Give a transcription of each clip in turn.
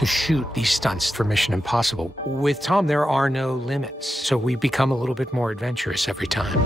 to shoot these stunts for Mission Impossible. With Tom, there are no limits, so we become a little bit more adventurous every time.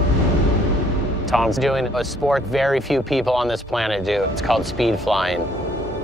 Tom's doing a sport very few people on this planet do. It's called speed flying.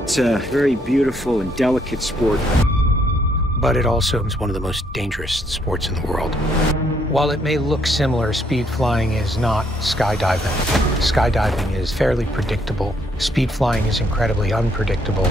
It's a very beautiful and delicate sport. But it also is one of the most dangerous sports in the world. While it may look similar, speed flying is not skydiving. Skydiving is fairly predictable. Speed flying is incredibly unpredictable.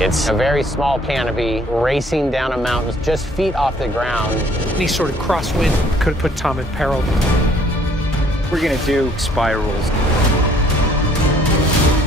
It's a very small canopy racing down a mountain just feet off the ground. Any sort of crosswind could have put Tom in peril. We're gonna do spirals.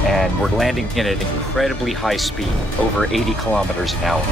And we're landing in at incredibly high speed, over 80 kilometers an hour.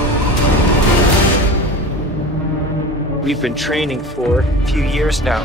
We've been training for a few years now.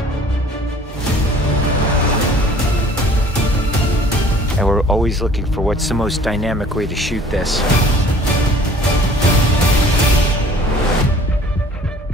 And we're always looking for what's the most dynamic way to shoot this.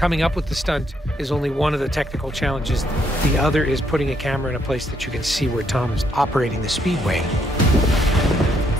Coming up with the stunt is only one of the technical challenges. The other is putting a camera in a place that you can see where Tom is operating the speedway.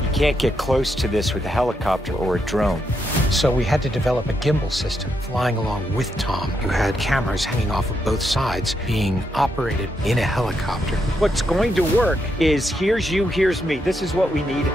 You can't get close to this with a helicopter or a drone. So we had to develop a gimbal system flying along with Tom. You had cameras hanging off of both sides being operated in a helicopter. What's going to work is here's you, here's me. This is what we need.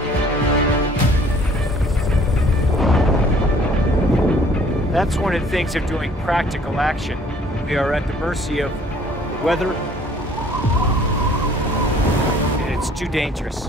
That's one of the things of doing practical action. We are at the mercy of weather, and it's too dangerous.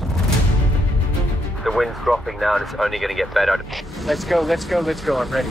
The wind's dropping now and it's only going to get better. Let's go, let's go, let's go. I'm ready.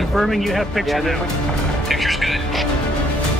Confirming you have picture now. Picture's good.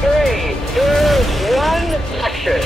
Three, two, one, action.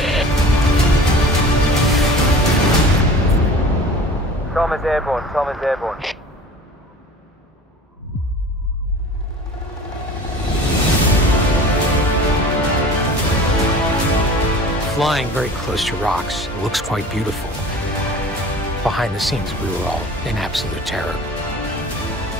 Tom is airborne. Tom is airborne. Flying very close to rocks looks quite beautiful. Behind the scenes, we were all in absolute terror.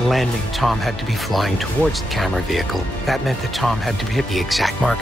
Landing, Tom had to be flying towards the camera vehicle. That meant that Tom had to hit the exact mark,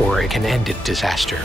or it can end in disaster.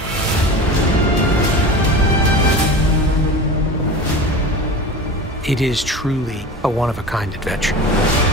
It is truly a one of a kind adventure.